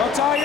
要加油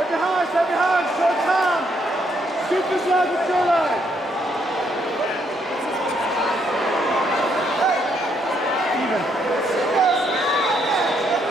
Stay behind, stay behind, short time. Shoot this leg with your leg. Even.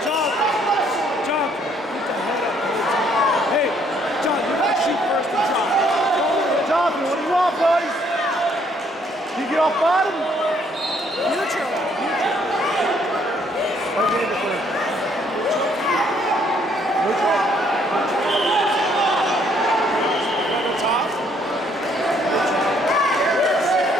John, John, get the head up. Hey, John, you gotta shoot first and John. Jonathan, what do you want, buddy? You get off bottom? Neutral. Neutral. Okay,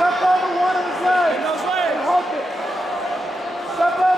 Step over one of his legs. And hold it. Step over.